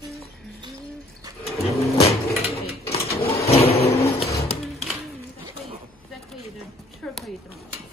再可以，再可以，这气儿可以动。